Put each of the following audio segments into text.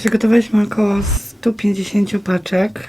Przygotowaliśmy około 150 paczek.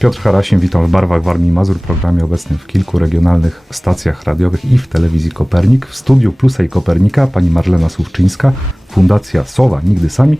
Piotr Harasim, witam w Barwach Warmii Mazur, programie obecnym w kilku regionalnych stacjach radiowych i w telewizji Kopernik. W studiu Plusa i Kopernika pani Marlena Słówczyńska, Fundacja Sowa Nigdy Sami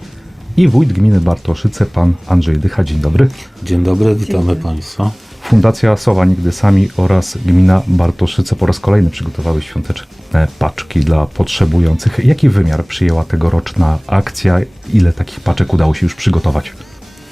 i wójt gminy Bartoszyce, pan Andrzej Dycha. Dzień dobry. Dzień dobry, witamy dobry. Państwa. Fundacja Sowa Nigdy Sami oraz gmina Bartoszyce po raz kolejny przygotowały świąteczne paczki dla potrzebujących. Jaki wymiar przyjęła tegoroczna akcja? Ile takich paczek udało się już przygotować?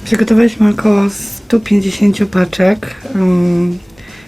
Przygotowaliśmy około 150 paczek, ym,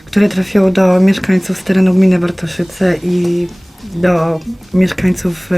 które trafiały do mieszkańców z terenu gminy Bartoszyce i do mieszkańców y,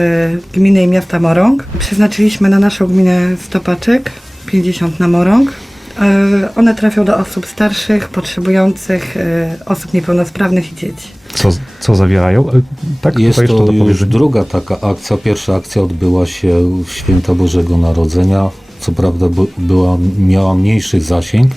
gminy i miasta Morąg. Przeznaczyliśmy na naszą gminę 100 paczek, 50 na Morąg. Y, One trafią do osób starszych, potrzebujących, y, osób niepełnosprawnych i dzieci. Co, co zawierają? E, Tak, Jest to do już powiedzenia. druga taka akcja. Pierwsza akcja odbyła się w święta Bożego Narodzenia. Co prawda była, miała mniejszy zasięg,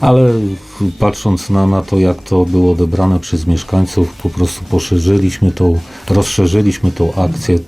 ale patrząc na, na to, jak to było odebrane przez mieszkańców, po prostu poszerzyliśmy tą, rozszerzyliśmy tą akcję,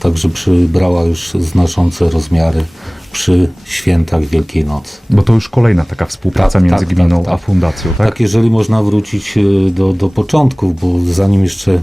także przybrała już znaczące rozmiary przy świętach Wielkiej Nocy. Bo to już kolejna taka współpraca Tak, między tak, gminą tak, tak. a fundacją, tak? Tak, jeżeli można wrócić e, do, do początków, bo zanim jeszcze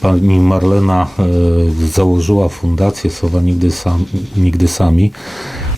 pani Marlena e, założyła fundację Sowa Nigdy, Sam, Nigdy Sami,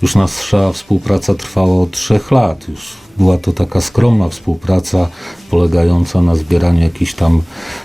już nasza współpraca trwała od trzech lat. Już była to taka skromna współpraca polegająca na zbieraniu jakichś tam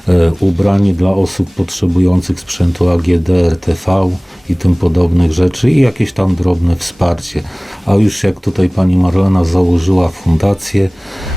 e, ubrań dla osób potrzebujących sprzętu AGD, RTV i tym podobnych rzeczy i jakieś tam drobne wsparcie. A już jak tutaj pani Marlena założyła fundację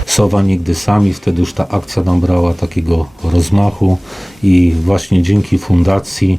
Sowa Nigdy Sami, wtedy już ta akcja nabrała takiego rozmachu i właśnie dzięki fundacji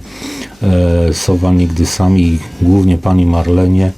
e, Sowa Nigdy Sami i głównie pani Marlenie,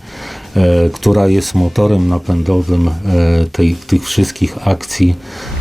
która jest motorem napędowym e, tej, tych wszystkich akcji,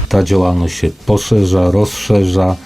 ta działalność się poszerza, rozszerza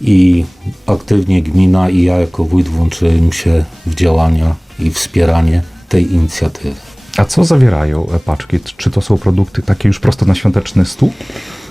i aktywnie gmina i ja jako wójt włączyłem się w działania i wspieranie tej inicjatywy. A co zawierają e, paczki? Czy to są produkty takie już prosto na świąteczny stół?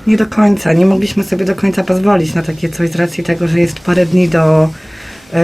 Nie do końca, nie mogliśmy sobie do końca pozwolić na takie coś z racji tego, że jest parę dni do, e,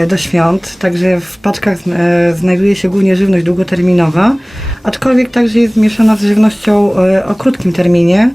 do świąt, także w paczkach e, znajduje się głównie żywność długoterminowa, aczkolwiek także jest mieszana z żywnością e, o krótkim terminie,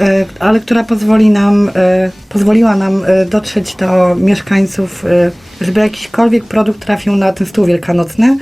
e, ale która pozwoli nam, e, pozwoliła nam e, dotrzeć do mieszkańców, e, żeby jakiśkolwiek produkt trafił na ten stół wielkanocny.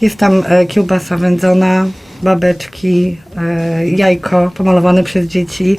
Jest tam e, kiełbasa wędzona, babeczki, e, jajko pomalowane przez dzieci,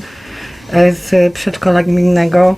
e, z przedszkola gminnego.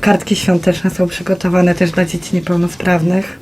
Kartki świąteczne są przygotowane też dla dzieci niepełnosprawnych.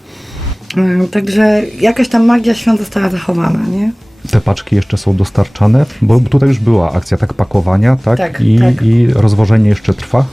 Także jakaś tam magia świąt została zachowana, nie? Te paczki jeszcze są dostarczane? Bo tutaj już była akcja tak pakowania, tak? Tak, I, tak. I rozwożenie jeszcze trwa?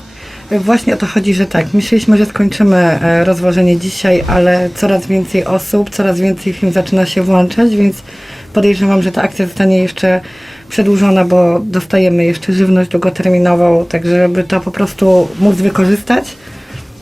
Właśnie o to chodzi, że tak. Myśleliśmy, że skończymy e, rozwożenie dzisiaj, ale coraz więcej osób, coraz więcej firm zaczyna się włączać, więc podejrzewam, że ta akcja zostanie jeszcze przedłużona, bo dostajemy jeszcze żywność długoterminową, tak żeby to po prostu móc wykorzystać,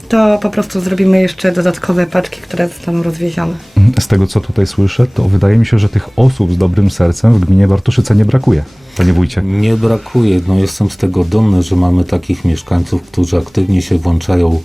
to po prostu zrobimy jeszcze dodatkowe paczki, które zostaną rozwiezione. Mhm. Z tego, co tutaj słyszę, to wydaje mi się, że tych osób z dobrym sercem w gminie Bartoszyce nie brakuje, panie wójcie. Nie brakuje. No jestem z tego dumny, że mamy takich mieszkańców, którzy aktywnie się włączają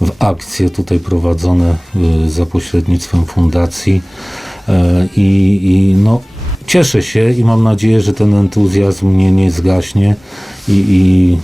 w akcje tutaj prowadzone y, za pośrednictwem fundacji E, i, i no cieszę się i mam nadzieję, że ten entuzjazm nie, nie zgaśnie i, i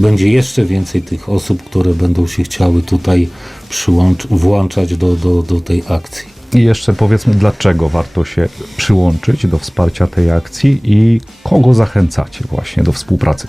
będzie jeszcze więcej tych osób, które będą się chciały tutaj przyłącz, włączać do, do, do tej akcji. I jeszcze powiedzmy, dlaczego warto się przyłączyć do wsparcia tej akcji i kogo zachęcacie właśnie do współpracy?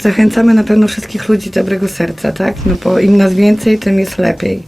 Zachęcamy na pewno wszystkich ludzi dobrego serca, tak? No bo im nas więcej, tym jest lepiej.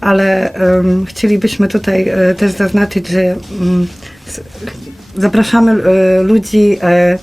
Ale em, chcielibyśmy tutaj e, też zaznaczyć, że mm, zapraszamy e, ludzi, e,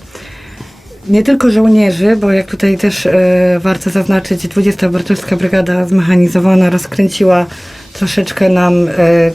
nie tylko żołnierzy, bo jak tutaj też e, warto zaznaczyć, 20. Bartowska Brygada Zmechanizowana rozkręciła troszeczkę nam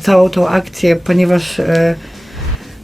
całą tą akcję, ponieważ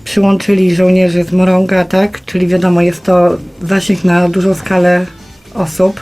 przyłączyli żołnierzy z Morąga, tak? Czyli wiadomo, jest to zasięg na dużą skalę osób.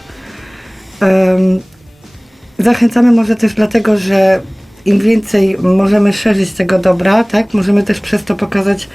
Zachęcamy może też dlatego, że im więcej możemy szerzyć tego dobra, tak, możemy też przez to pokazać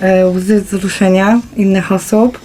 e, łzy wzruszenia innych osób.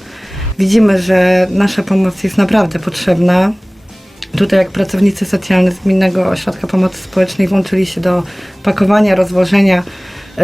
Widzimy, że nasza pomoc jest naprawdę potrzebna. Tutaj jak pracownicy socjalni z Gminnego Ośrodka Pomocy Społecznej włączyli się do pakowania, rozwożenia, y,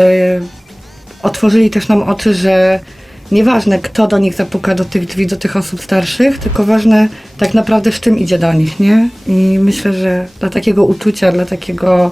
otworzyli też nam oczy, że nieważne kto do nich zapuka do tych drzwi, do tych osób starszych, tylko ważne tak naprawdę z czym idzie do nich, nie? I myślę, że dla takiego uczucia, dla takiego,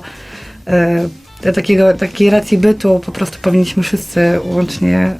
takiego takiej racji bytu po prostu powinniśmy wszyscy łącznie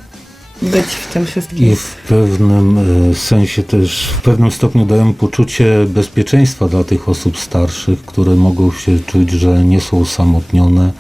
być w tym wszystkim. I w pewnym e, sensie też, w pewnym stopniu dają poczucie bezpieczeństwa dla tych osób starszych, które mogą się czuć, że nie są osamotnione,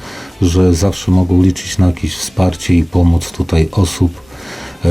że zawsze mogą liczyć na jakieś wsparcie i pomoc tutaj osób e,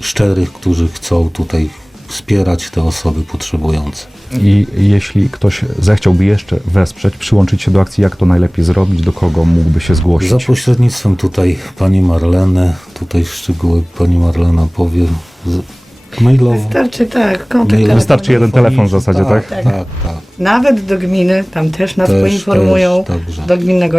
szczerych, którzy chcą tutaj wspierać te osoby potrzebujące. I jeśli ktoś zechciałby jeszcze wesprzeć, przyłączyć się do akcji, jak to najlepiej zrobić, do kogo mógłby się Za zgłosić? pośrednictwem tutaj pani Marleny, tutaj szczegóły pani Marlena powie z- mailowo. Wystarczy tak, kontakt. Wystarczy jeden telefon w zasadzie, tak? Tak, tak, tak. Nawet do gminy, tam też nas Też, poinformują, też, do Gminnego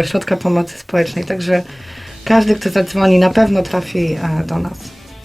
Ośrodka Pomocy Społecznej, także każdy, kto zadzwoni, na pewno trafi e, do nas.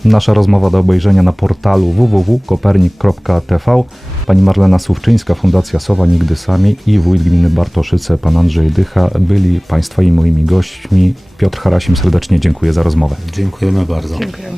Nasza rozmowa do obejrzenia na portalu www.kopernik.tv. Pani Marlena Słówczyńska, Fundacja Sowa Nigdy Sami i wójt gminy Bartoszyce, pan Andrzej Dycha byli Państwa i moimi gośćmi. Piotr Harasim serdecznie dziękuję za rozmowę. Dziękujemy bardzo. Dziękuję.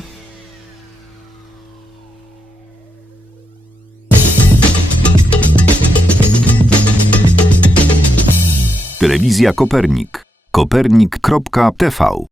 Telewizja Kopernik. Kopernik.tv